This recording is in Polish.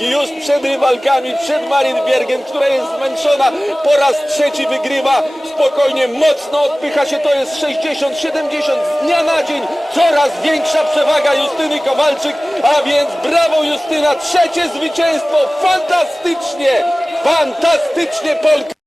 I już przed rywalkami, przed Marin Biergen, która jest zmęczona, po raz trzeci wygrywa. Spokojnie, mocno odpycha się, to jest 60, 70 z dnia na dzień, coraz większa przewaga Justyny Kowalczyk, a więc brawo Justyna, trzecie zwycięstwo, fantastycznie, fantastycznie Polka.